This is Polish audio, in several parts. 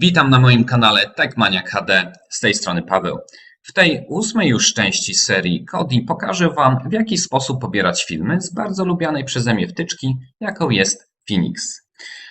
Witam na moim kanale TechManiac HD, z tej strony Paweł. W tej ósmej już części serii Kodi pokażę Wam, w jaki sposób pobierać filmy z bardzo lubianej przeze mnie wtyczki, jaką jest Phoenix.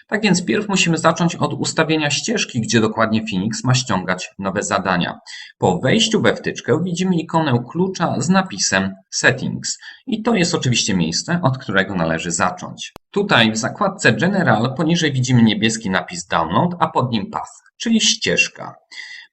Tak więc pierw musimy zacząć od ustawienia ścieżki, gdzie dokładnie Phoenix ma ściągać nowe zadania. Po wejściu we wtyczkę widzimy ikonę klucza z napisem Settings i to jest oczywiście miejsce, od którego należy zacząć. Tutaj w zakładce General poniżej widzimy niebieski napis Download, a pod nim Path, czyli ścieżka.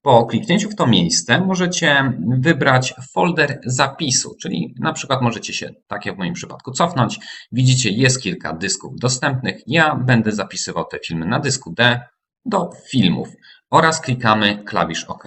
Po kliknięciu w to miejsce możecie wybrać folder zapisu, czyli na przykład możecie się, tak jak w moim przypadku, cofnąć. Widzicie, jest kilka dysków dostępnych. Ja będę zapisywał te filmy na dysku D do filmów oraz klikamy klawisz OK.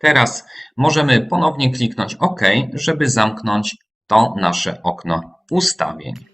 Teraz możemy ponownie kliknąć OK, żeby zamknąć to nasze okno ustawień.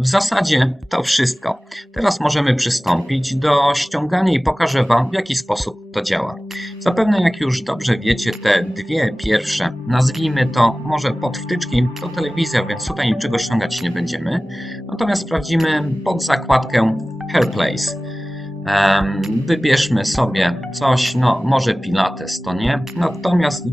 W zasadzie to wszystko. Teraz możemy przystąpić do ściągania i pokażę Wam, w jaki sposób to działa. Zapewne, jak już dobrze wiecie, te dwie pierwsze, nazwijmy to może pod wtyczki, to telewizja, więc tutaj niczego ściągać nie będziemy. Natomiast sprawdzimy pod zakładkę Helplace. Um, wybierzmy sobie coś, no może Pilates to nie, natomiast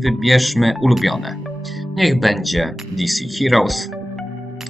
wybierzmy ulubione. Niech będzie DC Heroes,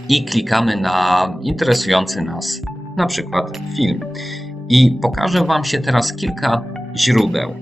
i klikamy na interesujący nas na przykład film. I pokażę Wam się teraz kilka źródeł.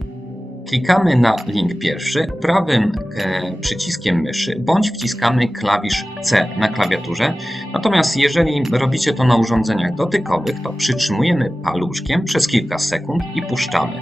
Klikamy na link pierwszy prawym e, przyciskiem myszy bądź wciskamy klawisz C na klawiaturze. Natomiast jeżeli robicie to na urządzeniach dotykowych, to przytrzymujemy paluszkiem przez kilka sekund i puszczamy.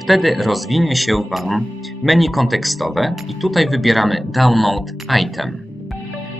Wtedy rozwinie się Wam menu kontekstowe i tutaj wybieramy Download Item.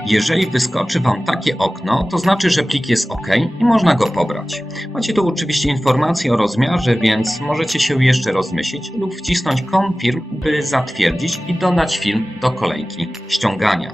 Jeżeli wyskoczy Wam takie okno, to znaczy, że plik jest OK i można go pobrać. Macie tu oczywiście informacje o rozmiarze, więc możecie się jeszcze rozmyślić lub wcisnąć Confirm, by zatwierdzić i dodać film do kolejki ściągania.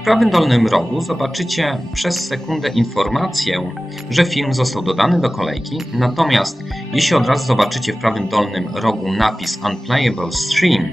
W prawym dolnym rogu zobaczycie przez sekundę informację, że film został dodany do kolejki, natomiast jeśli od razu zobaczycie w prawym dolnym rogu napis Unplayable Stream,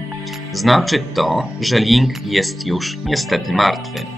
znaczy to, że link jest już niestety martwy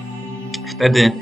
wtedy,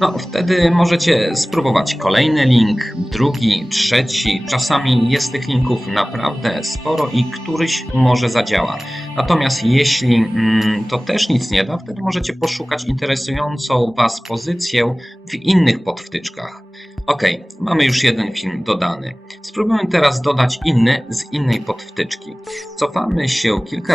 no, wtedy możecie spróbować kolejny link, drugi, trzeci. Czasami jest tych linków naprawdę sporo i któryś może zadziała. Natomiast jeśli mm, to też nic nie da, wtedy możecie poszukać interesującą Was pozycję w innych podwtyczkach. Ok, mamy już jeden film dodany. Spróbujmy teraz dodać inny z innej podwtyczki. Cofamy się kilka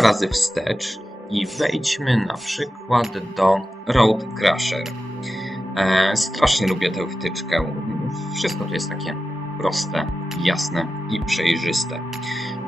razy wstecz i wejdźmy na przykład do Road Crusher. E, strasznie lubię tę wtyczkę. Wszystko tu jest takie proste, jasne i przejrzyste.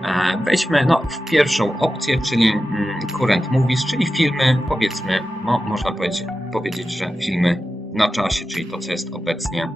E, wejdźmy no, w pierwszą opcję, czyli mm, Current Movies, czyli filmy, powiedzmy, no, można powiedzieć, powiedzieć, że filmy na czasie, czyli to, co jest obecnie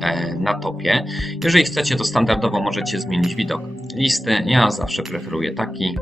e, na topie. Jeżeli chcecie, to standardowo możecie zmienić widok listy. Ja zawsze preferuję taki,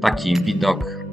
taki widok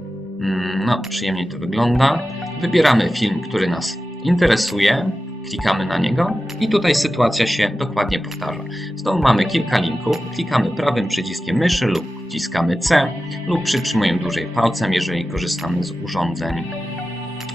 no, przyjemniej to wygląda. Wybieramy film, który nas interesuje, klikamy na niego i tutaj sytuacja się dokładnie powtarza. Znowu mamy kilka linków, klikamy prawym przyciskiem myszy lub wciskamy C lub przytrzymujemy dłużej palcem, jeżeli korzystamy z urządzeń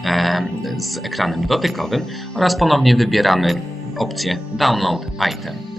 e, z ekranem dotykowym oraz ponownie wybieramy opcję Download Item.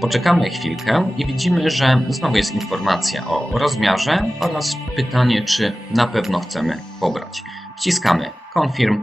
Poczekamy chwilkę i widzimy, że znowu jest informacja o rozmiarze oraz pytanie, czy na pewno chcemy pobrać. Wciskamy Confirm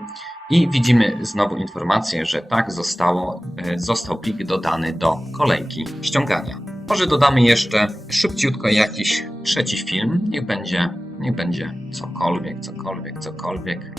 i widzimy znowu informację, że tak zostało, e, został plik dodany do kolejki ściągania. Może dodamy jeszcze szybciutko jakiś trzeci film. Niech będzie, niech będzie cokolwiek, cokolwiek, cokolwiek.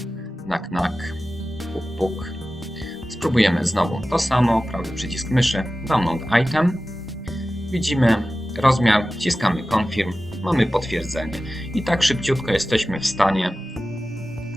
Nak, nak, puk, puk. Spróbujemy znowu to samo, prawy przycisk myszy, download item. Widzimy rozmiar, wciskamy confirm, mamy potwierdzenie. I tak szybciutko jesteśmy w stanie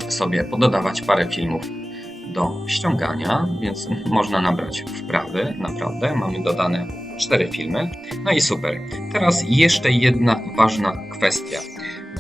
sobie pododawać parę filmów do ściągania, więc można nabrać wprawy, naprawdę. Mamy dodane cztery filmy. No i super. Teraz jeszcze jedna ważna kwestia.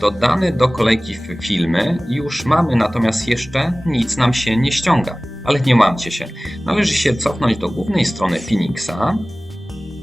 Dodane do kolejki filmy już mamy, natomiast jeszcze nic nam się nie ściąga. Ale nie łamcie się. Należy się cofnąć do głównej strony Phoenixa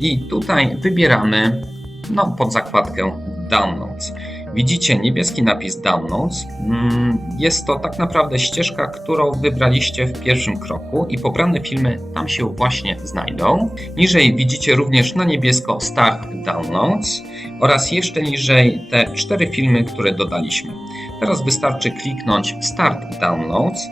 i tutaj wybieramy no, pod zakładkę Downloads. Widzicie niebieski napis Downloads. Mm, Jest to tak naprawdę ścieżka, którą wybraliście w pierwszym kroku i pobrane filmy tam się właśnie znajdą. Niżej widzicie również na niebiesko Start Downloads oraz jeszcze niżej te cztery filmy, które dodaliśmy. Teraz wystarczy kliknąć Start Downloads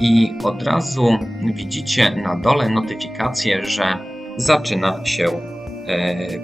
i od razu widzicie na dole notyfikację, że zaczyna się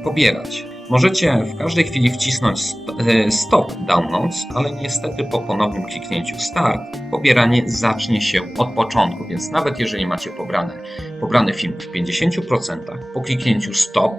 pobierać. Możecie w każdej chwili wcisnąć e, Stop Downloads, ale niestety po ponownym kliknięciu Start pobieranie zacznie się od początku, więc nawet jeżeli macie pobrane, pobrany film w 50%, po kliknięciu Stop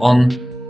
on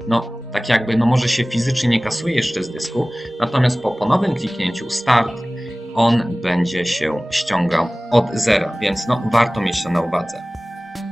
no, tak jakby no może się fizycznie nie kasuje jeszcze z dysku, natomiast po ponownym kliknięciu Start on będzie się ściągał od zera, więc no, warto mieć to na uwadze.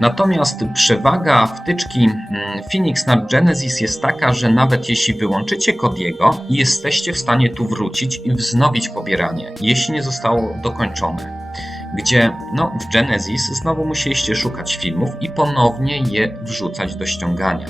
Natomiast przewaga wtyczki mm, Phoenix na Genesis jest taka, że nawet jeśli wyłączycie Kodiego, jesteście w stanie tu wrócić i wznowić pobieranie, jeśli nie zostało dokończone. Gdzie no, w Genesis znowu musieliście szukać filmów i ponownie je wrzucać do ściągania.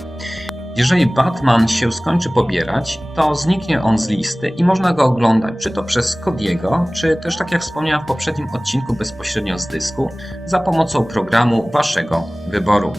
Jeżeli Batman się skończy pobierać, to zniknie on z listy i można go oglądać czy to przez Kodiego, czy też tak jak wspomniałem w poprzednim odcinku bezpośrednio z dysku za pomocą programu waszego wyboru.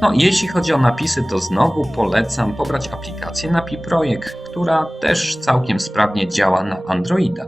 No, jeśli chodzi o napisy, to znowu polecam pobrać aplikację Napi Projekt, która też całkiem sprawnie działa na Androida.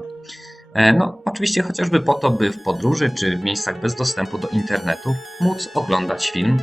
E, No, oczywiście chociażby po to, by w podróży czy w miejscach bez dostępu do internetu móc oglądać film,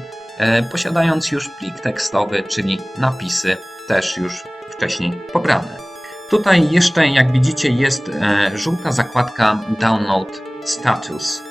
posiadając już plik tekstowy, czyli napisy też już wcześniej pobrane. Tutaj jeszcze, jak widzicie, jest e, żółta zakładka Download Status.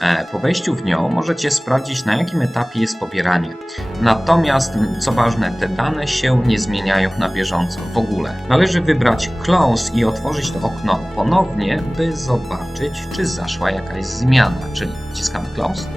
E, Po wejściu w nią możecie sprawdzić, na jakim etapie jest pobieranie. Natomiast, co ważne, te dane się nie zmieniają na bieżąco w ogóle. Należy wybrać Close i otworzyć to okno ponownie, by zobaczyć, czy zaszła jakaś zmiana. Czyli wciskamy Close,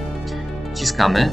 wciskamy,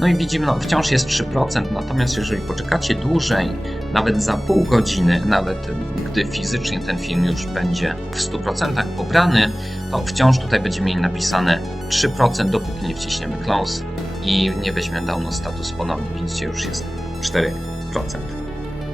no i widzimy, no, wciąż jest 3%, natomiast jeżeli poczekacie dłużej, nawet za pół godziny, nawet gdy fizycznie ten film już będzie w 100% pobrany, to wciąż tutaj będzie mieli napisane 3%, dopóki nie wciśniemy close i nie weźmie download status ponownie. Widzicie, już jest 4%.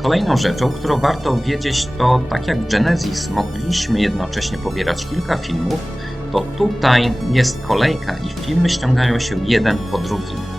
Kolejną rzeczą, którą warto wiedzieć, to tak jak w Genesis mogliśmy jednocześnie pobierać kilka filmów, to tutaj jest kolejka i filmy ściągają się jeden po drugim.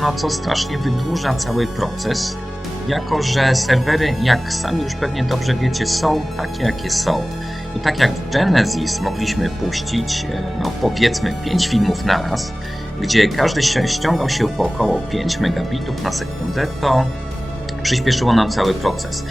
No co strasznie wydłuża cały proces, jako że serwery, jak sami już pewnie dobrze wiecie, są takie jakie są. I tak jak w Genesis mogliśmy puścić, e, no powiedzmy 5 filmów naraz, gdzie każdy ściągał się po około 5 megabitów na sekundę, to przyspieszyło nam cały proces.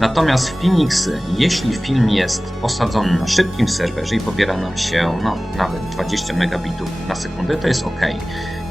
Natomiast Phoenix, jeśli film jest osadzony na szybkim serwerze i pobiera nam się no, nawet 20 megabitów na sekundę, to jest ok.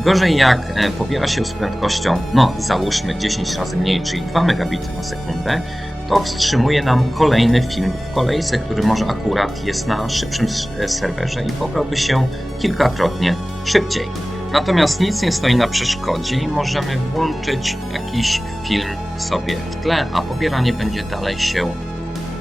Gorzej jak e, pobiera się z prędkością, no załóżmy 10 razy mniej, czyli 2 megabity na sekundę, to wstrzymuje nam kolejny film w kolejce, który może akurat jest na szybszym e, serwerze i pobrałby się kilkakrotnie szybciej. Natomiast nic nie stoi na przeszkodzie i możemy włączyć jakiś film sobie w tle, a pobieranie będzie dalej się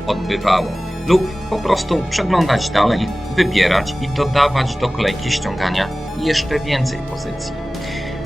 odbywało. Lub po prostu przeglądać dalej, wybierać i dodawać do kolejki ściągania jeszcze więcej pozycji.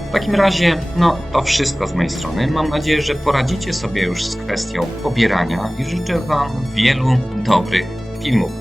W takim razie, no to wszystko z mojej strony. Mam nadzieję, że poradzicie sobie już z kwestią pobierania i życzę Wam wielu dobrych filmów.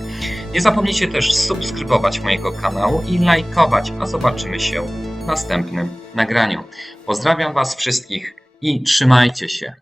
Nie zapomnijcie też subskrybować mojego kanału i lajkować, a zobaczymy się następnym nagraniu. Pozdrawiam Was wszystkich i trzymajcie się.